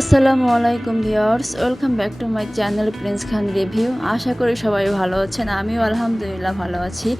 আসসালামু আলাইকুম viewers, welcome back to my channel Prince Khan review. আশা করি সবাই ভালো আছেন, আমিও আলহামদুলিল্লাহ ভালো আছি।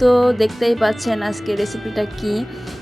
তো দেখতেই পাচ্ছেন আজকে রেসিপিটা কি?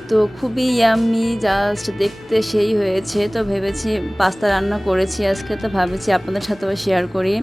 তো খুবই ইয়াম্মি জাস্ট দেখতে সেই হয়েছে। তো ভেবেছি পাস্তা রান্না করেছি আজকে, তো ভাবেছি আপনাদের সাথেও শেয়ার করি।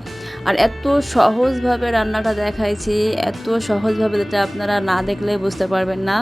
আর এত সহজভাবে রান্নাটা দেখাইছি, এত সহজভাবে যেটা আপনারা না দেখলে বুঝতে পারবেন না।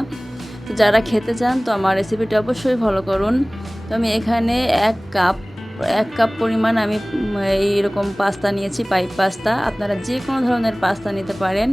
তো যারা খেতে চান, তো আমার রেসিপিটা অবশ্যই ফলো করুন। তো আমি এখানে এক কাপ এক কাপ পরিমাণ আমি এইরকম পাস্তা নিয়েছি, পাইপ পাস্তা। আপনারা যে কোনো ধরনের পাস্তা নিতে পারেন।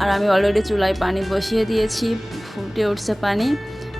আর আমি অলরেডি চুলায় পানি বসিয়ে দিয়েছি, ফুটে উঠছে পানি।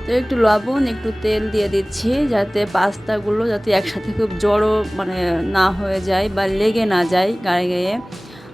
তো একটু লবণ, একটু তেল দিয়ে দিচ্ছি, যাতে পাস্তাগুলো যাতে একসাথে খুব জড়ো মানে না হয়ে যায় বা লেগে না যায় গায়ে গায়ে।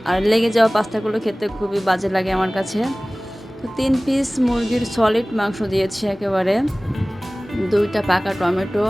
আর লেগে যাওয়া পাস্তাগুলো খেতে খুবই বাজে লাগে আমার কাছে। তো তিন পিস মুরগির সলিড মাংস দিয়েছি একেবারে। দুইটা পাকা টমেটো।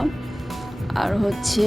আর হচ্ছে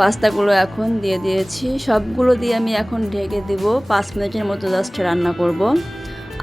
পাস্তাগুলো এখন দিয়ে দিয়েছি। সবগুলো দিয়ে আমি এখন ঢেকে দিব। পাঁচ মিনিটের মতো জাস্ট রান্না করব।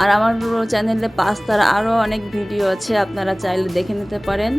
আর আমার চ্যানেলে পাস্তার আরও অনেক ভিডিও আছে, আপনারা চাইলে দেখে নিতে পারেন।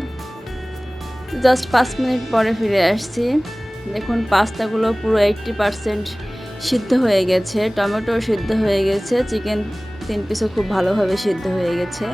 জাস্ট পাঁচ মিনিট পরে ফিরে আসছি। দেখুন, পাস্তাগুলো পুরো এইট্টি পারসেন্ট সিদ্ধ হয়ে গেছে। টমেটো সিদ্ধ হয়ে গেছে। চিকেন তিন পিসও খুব ভালোভাবে সিদ্ধ হয়ে গেছে।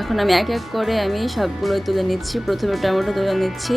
এখন আমি এক এক করে আমি সবগুলোই তুলে নিচ্ছি। প্রথমে টমেটো তুলে নিচ্ছি।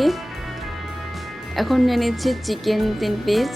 এখন নিয়ে নিচ্ছি চিকেন তিন পিস।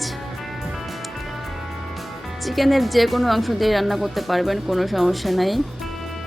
চিকেনের যে কোনো অংশ দিয়ে রান্না করতে পারবেন, কোনো সমস্যা নাই।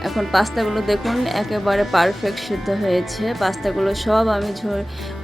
এখন পাস্তাগুলো দেখুন, একেবারে পারফেক্ট সিদ্ধ হয়েছে। পাস্তাগুলো সব আমি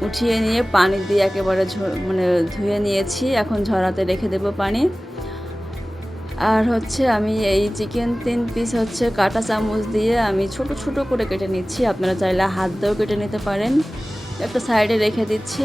উঠিয়ে নিয়ে পানি দিয়ে একেবারে মানে ধুয়ে নিয়েছি। এখন ঝরাতে রেখে দেব পানি। আর হচ্ছে আমি এই চিকেন তিন পিস হচ্ছে কাটা চামচ দিয়ে আমি ছোট ছোট করে কেটে নিচ্ছি। আপনারা চাইলে হাত দিয়েও কেটে নিতে পারেন। একটা সাইডে রেখে দিচ্ছি।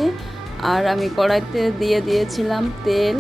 আর আমি কড়াইতে দিয়ে দিয়েছিলাম তেল।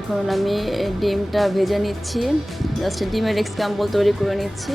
এখন আমি ডিমটা ভেজে নিচ্ছি। জাস্ট ডিমের এক্সকাম্বল তৈরি করে নিচ্ছি।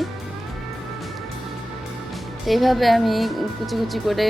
এইভাবে আমি কুচি কুচি করে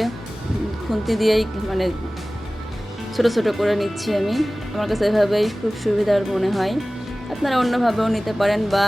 খুন্তি দিয়েই মানে ছোট ছোট করে নিচ্ছি আমি। আমার কাছে এভাবেই খুব সুবিধার মনে হয়। আপনারা অন্যভাবেও নিতে পারেন বা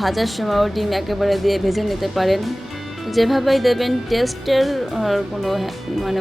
ভাজার সময়ও ডিম একেবারে দিয়ে ভেজে নিতে পারেন। যেভাবেই দেবেন টেস্টের কোনো মানে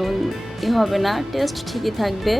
ই হবে না টেস্ট ঠিকই থাকবে।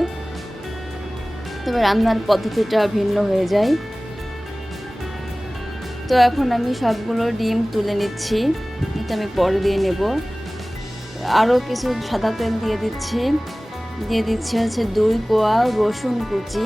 তবে রান্নার পদ্ধতিটা ভিন্ন হয়ে যায়। তো এখন আমি সবগুলো ডিম তুলে নিচ্ছি। এটা আমি পরে দিয়ে নেব। আরও কিছু সাদা তেল দিয়ে দিচ্ছি। দিয়ে দিচ্ছি হচ্ছে দুই কোয়া রসুন কুচি।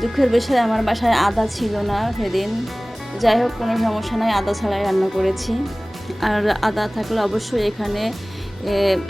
দুঃখের বিষয়ে, আমার বাসায় আদা ছিল না সেদিন। যাই হোক, কোনো সমস্যা নাই, আদা ছাড়াই রান্না করেছি। আর আদা থাকলে অবশ্যই এখানে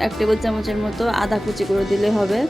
এক টেবিল চামচের মতো আদা কুচি করে দিলে হবে।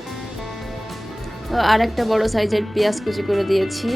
আর একটা বড়ো সাইজের পেঁয়াজ কুচি করে দিয়েছি।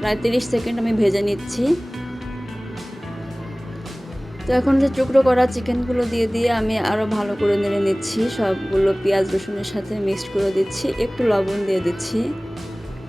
প্রায় তিরিশ সেকেন্ড আমি ভেজে নিচ্ছি। তো এখন যে টুকরো করা চিকেনগুলো দিয়ে দিয়ে আমি আরও ভালো করে নেড়ে নিচ্ছি। সবগুলো পেঁয়াজ, রসুনের সাথে মিক্সড করে দিচ্ছি। একটু লবণ দিয়ে দিচ্ছি।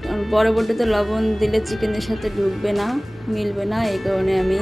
কারণ পরবর্তীতে লবণ দিলে চিকেনের সাথে ঢুকবে না, মিলবে না। এই কারণে আমি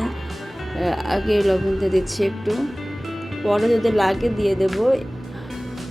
আগে লবণ দিয়ে দিচ্ছি একটু। পরে যদি লাগে দিয়ে দেব।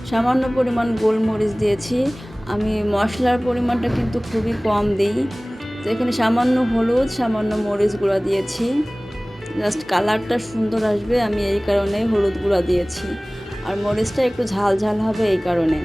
সামান্য পরিমাণ গোলমরিচ দিয়েছি। আমি মশলার পরিমাণটা কিন্তু খুবই কম দিই। তো এখানে সামান্য হলুদ, সামান্য মরিচ গুঁড়া দিয়েছি। জাস্ট কালারটা সুন্দর আসবে, আমি এই কারণে হলুদ গুঁড়া দিয়েছি। আর মরিচটা একটু ঝাল ঝাল হবে এই কারণে।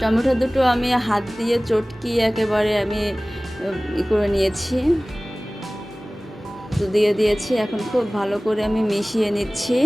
টমেটো দুটো আমি হাত দিয়ে চটকি একেবারে আমি ই করে নিয়েছি। তো দিয়ে দিয়েছি। এখন খুব ভালো করে আমি মিশিয়ে নিচ্ছি।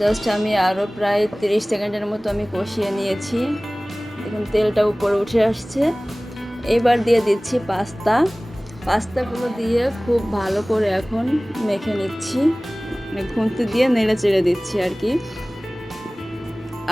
জাস্ট আমি আরও প্রায় তিরিশ সেকেন্ডের মতো আমি কষিয়ে নিয়েছি। দেখুন, তেলটা উপরে উঠে আসছে। এবার দিয়ে দিচ্ছি পাস্তা। পাস্তাগুলো দিয়ে খুব ভালো করে এখন মেখে নিচ্ছি। খুন্তি দিয়ে নেড়ে চেড়ে দিচ্ছি আর কি।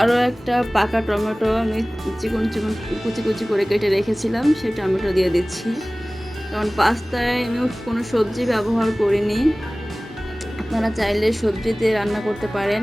আরও একটা পাকা টমেটো আমি চিকন চিকন কুচি কুচি করে কেটে রেখেছিলাম, সেই টমেটো দিয়ে দিচ্ছি। কারণ পাস্তায় আমি কোনো সবজি ব্যবহার করিনি। আপনারা চাইলে সবজিতে রান্না করতে পারেন।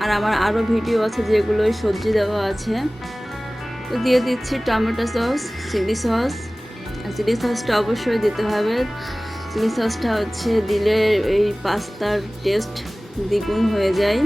আর আমার আরও ভিডিও আছে যেগুলো সবজি দেওয়া আছে। তো দিয়ে দিচ্ছি tomato sauce, chilli sauce. Chilli সসটা অবশ্যই দিতে হবে। চিলি সসটা হচ্ছে দিলে এই পাস্তার টেস্ট দ্বিগুণ হয়ে যায়।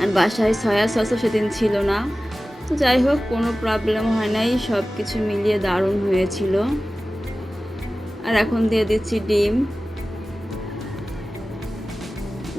আর বাসায় সয়া সসও সেদিন ছিল না। তো যাই হোক, কোনো প্রবলেম হয় নাই। সব কিছু মিলিয়ে দারুণ হয়েছিল। আর এখন দিয়ে দিচ্ছি ডিম।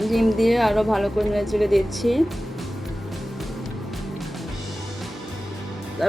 ডিম দিয়ে আরও ভালো করে নেড়ে দিচ্ছি।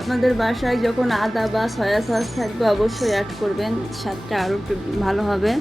আপনাদের বাসায় যখন আদা বা সয়া সস থাকবে, অবশ্যই অ্যাড করবেন, স্বাদটা আরও ভালো হবে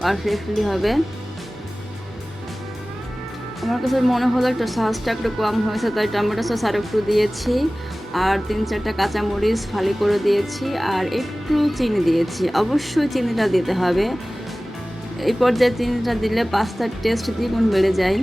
পারফেক্টলি হবে। আমার কাছে মনে হলো একটা সসটা একটু কম হয়েছে, তাই টমেটো সস আর একটু দিয়েছি। আর তিন চারটা কাঁচামরিচ ফালি করে দিয়েছি, আর একটু চিনি দিয়েছি। অবশ্যই চিনিটা দিতে হবে। এই পর্যায়ে চিনিটা দিলে পাস্তার টেস্ট দ্বিগুণ বেড়ে যায়।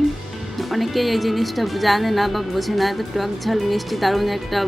অনেকেই এই জিনিসটা জানে না বা বোঝে না, এত টক ঝাল, মিষ্টি, দারুণ একটা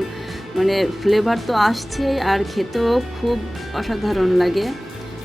মানে ফ্লেভার তো আসছেই, আর খেতেও খুব অসাধারণ লাগে।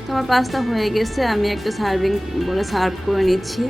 তো আমার পাস্তা হয়ে গেছে, আমি একটা সার্ভিং বলে সার্ভ করে নিচ্ছি।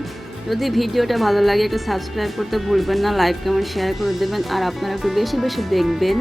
যদি ভিডিওটা ভালো লাগে একটু সাবস্ক্রাইব করতে ভুলবেন না, লাইক, কমেন্ট শেয়ার করে দেবেন, আর আপনারা একটু বেশি বেশি দেখবেন।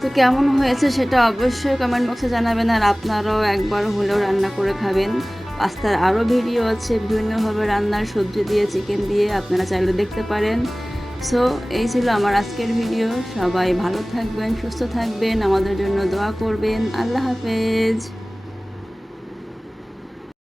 তো কেমন হয়েছে সেটা অবশ্যই কমেন্ট বক্সে জানাবেন, আর আপনারাও একবার হলেও রান্না করে খাবেন। পাস্তার আরও ভিডিও আছে, বিভিন্নভাবে রান্নার সবজি দিয়ে চিকেন দিয়ে আপনারা চাইলে দেখতে পারেন। সো এই ছিল আমার আজকের ভিডিও সবাই ভালো থাকবেন, সুস্থ থাকবেন, আমাদের জন্য দোয়া করবেন। আল্লাহ হাফেজ।